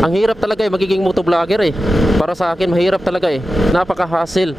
Ang hirap talaga eh, magiging motovlogger eh. Para sa akin, mahirap talaga eh. Napaka-hassle.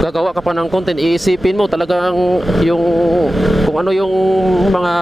Gagawa ka pa ng content, iisipin mo talagang yung kung ano yung mga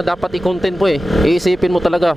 dapat i-content mo eh. Iisipin mo talaga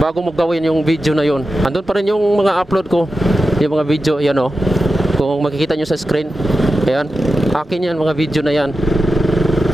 bago mo gawin yung video na yon. Andun pa rin yung mga upload ko, yung mga video, yan o. Kung makikita nyo sa screen, ayan, akin yan, mga video na yan.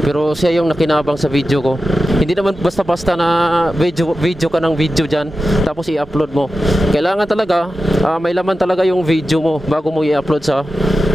Pero siya yung nakinabang sa video ko. Hindi naman basta-basta na video, video ka ng video dyan, tapos i-upload mo. Kailangan talaga, ah, may laman talaga yung video mo bago mo i-upload sa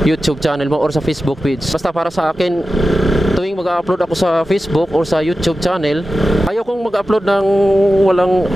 YouTube channel mo or sa Facebook page. Basta para sa akin, tuwing mag-upload ako sa Facebook or sa YouTube channel, ayaw kong mag-upload ng walang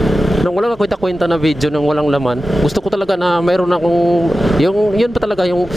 nang walang kwenta-kwenta na video nang walang laman. Gusto ko talaga na mayroon akong yung yun pa talaga yung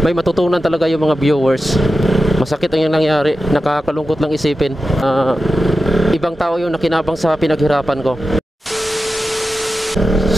may matutunan talaga yung mga viewers. Masakit ang yung nangyari, nakakalungkot lang isipin. Ah, ibang tao yung nakinabang sa pinaghirapan ko.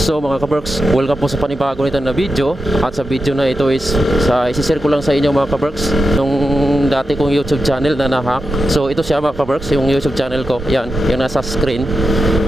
So mga kaberks, welcome po sa panibago nito na video At sa video na ito is sa isishare ko lang sa inyo mga kaberks Nung dati kong YouTube channel na nahack So ito siya mga kaberks, yung YouTube channel ko. Yan, yung nasa screen.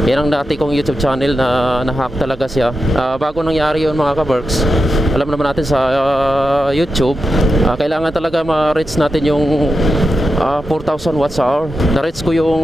Yan ang dati kong YouTube channel na nahack talaga siya. Ah, Bago nangyari yun mga kaberks Alam naman natin sa ah, YouTube ah, Kailangan talaga ma-reach natin yung ah, 4,000 watts hour. Na-reach ko yung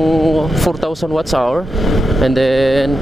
4,000 watts hour. And then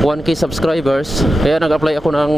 1k subscribers. Kaya nag-apply ako ng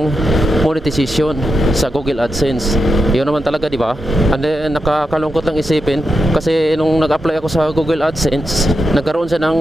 monetization sa Google AdSense. Yun naman talaga di ba? And then nakakalungkot lang isipin kasi nung nag-apply ako sa Google AdSense nagkaroon siya ng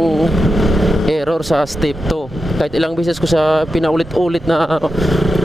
error sa step 2 kahit ilang beses ko siya pinaulit-ulit na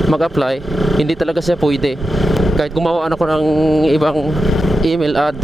mag-apply hindi talaga siya pwede. Kahit gumawa ako ng ibang email ad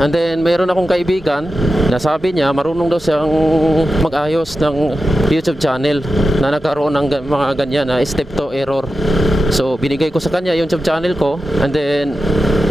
and then mayroon akong kaibigan na sabi niya marunong daw siyang mag-ayos ng YouTube channel na nagkaroon ng ga- mga ganyan na step 2 error so binigay ko sa kanya yung YouTube channel ko and then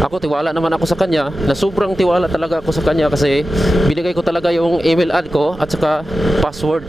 ako tiwala naman ako sa kanya na sobrang tiwala talaga ako sa kanya kasi binigay ko talaga yung email ad ko at saka password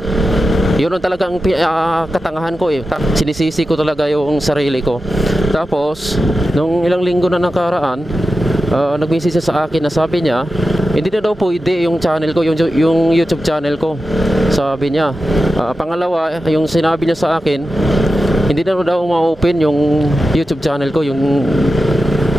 yun ang talagang pi- ah, katangahan ko eh. Sinisisi ko talaga yung sarili ko. Tapos, nung ilang linggo na nakaraan, uh, nag-message siya sa akin na sabi niya, hindi na daw pwede yung channel ko, yung, yung YouTube channel ko. Sabi niya. Ah, pangalawa, yung sinabi niya sa akin, hindi na daw ma-open yung YouTube channel ko, yung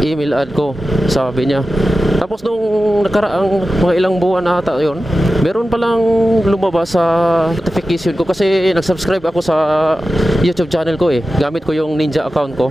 email ad ko, sabi niya. Tapos nung nakaraang mga ilang buwan ata yon, meron palang lumabas sa notification ko kasi nag-subscribe ako sa YouTube channel ko eh. Gamit ko yung Ninja account ko.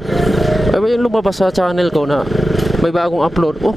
Ay may lumabas sa channel ko na may bagong upload. Oh,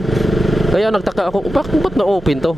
kaya nagtaka ako, bakit ba't na-open to?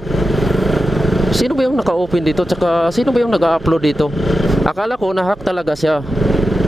Sino ba yung naka-open dito? Tsaka sino ba yung nag-upload dito? Akala ko na-hack talaga siya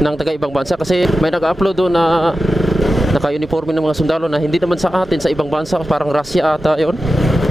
ng taga-ibang bansa kasi may nag-upload doon na naka-uniforme ng mga sundalo na hindi naman sa atin sa ibang bansa. Parang Russia ata yon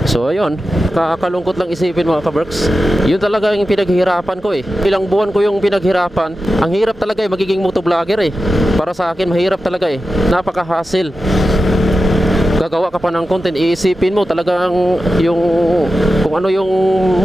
so ayun. Kakalungkot lang isipin mga kaberks. Yun talaga yung pinaghihirapan ko eh. Ilang buwan ko yung pinaghirapan. Ang hirap talaga eh magiging motovlogger eh. Para sa akin mahirap talaga eh. Napaka-hassle gagawa ka pa ng content iisipin mo talagang yung kung ano yung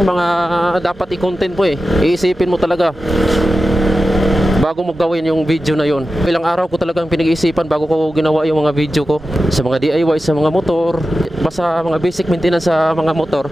mga dapat i-content mo eh iisipin mo talaga bago mo gawin yung video na yon. Ilang araw ko talagang pinag-iisipan bago ko ginawa yung mga video ko sa mga DIY sa mga motor, basta mga basic maintenance sa mga motor.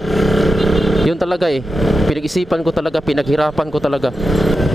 Yun talaga eh. Pinag-isipan ko talaga, pinaghirapan ko talaga.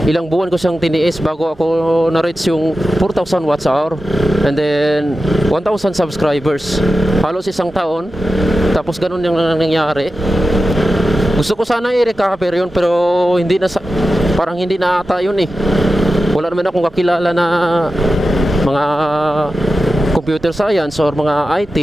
Ilang buwan ko siyang tiniis bago ako na-reach yung 4,000 watts hour and then 1,000 subscribers. Halos isang taon. Tapos ganun yung nangyari. Gusto ko sana i-recover yun pero hindi na sa, parang hindi na ata yun eh. Wala naman akong kakilala na mga computer science or mga IT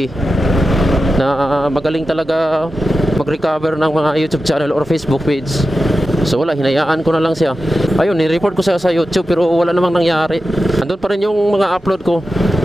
na magaling talaga mag-recover ng mga YouTube channel or Facebook page. So wala, hinayaan ko na lang siya. Ayun, ni-report ko siya sa YouTube pero wala namang nangyari. Andun pa rin yung mga upload ko,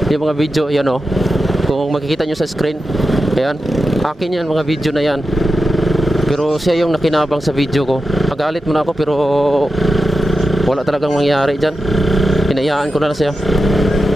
yung mga video, yan o. Kung makikita nyo sa screen, ayan, akin yan, mga video na yan. Pero siya yung nakinabang sa video ko. Magalit mo na ako pero wala talagang mangyari dyan. Hinayaan ko na lang siya.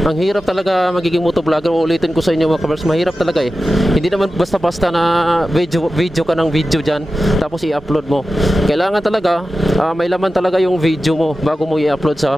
Ang hirap talaga magiging motovlogger. Uulitin ko sa inyo mga kabers, mahirap talaga eh. Hindi naman basta-basta na video, video ka ng video dyan, tapos i-upload mo. Kailangan talaga, ah, may laman talaga yung video mo bago mo i-upload sa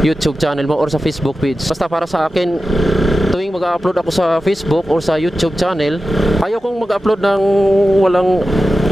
YouTube channel mo or sa Facebook page. Basta para sa akin, tuwing mag-upload ako sa Facebook or sa YouTube channel, ayaw kong mag-upload ng walang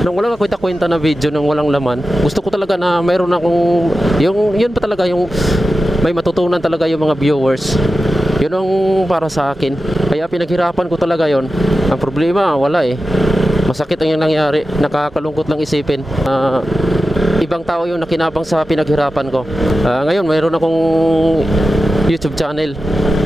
nung walang kwenta-kwenta na video nung walang laman, gusto ko talaga na mayroon akong yung yun pa talaga yung may matutunan talaga yung mga viewers. Yun ang para sa akin. Kaya pinaghirapan ko talaga yon. Ang problema, wala eh. Masakit ang yung nangyari. Nakakalungkot lang isipin. Ah, ibang tao yung nakinabang sa pinaghirapan ko. Ah, ngayon, mayroon akong YouTube channel.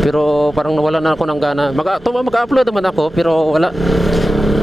Pero parang nawala na ako ng gana. Mag- mag-upload naman ako, pero wala.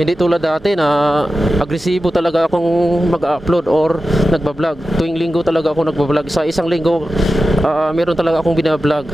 Hindi tulad dati na agresibo talaga akong mag-upload or nagbablog. Tuwing linggo talaga ako nagbablog. Sa isang linggo, ah, meron talaga akong binablog.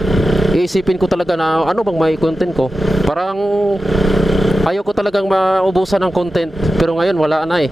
Iisipin ko talaga na ano bang may content ko. Parang ayaw ko talagang maubusan ng content. Pero ngayon wala na eh.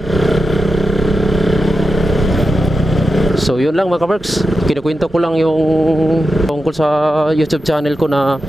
So yun lang mga kabarks, kinukwento ko lang yung tungkol sa YouTube channel ko na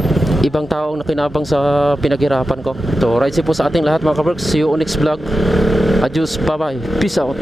ibang taong nakinabang sa pinaghirapan ko. So right po sa ating lahat mga kabarks, see you on next vlog. Adios, bye bye, peace out.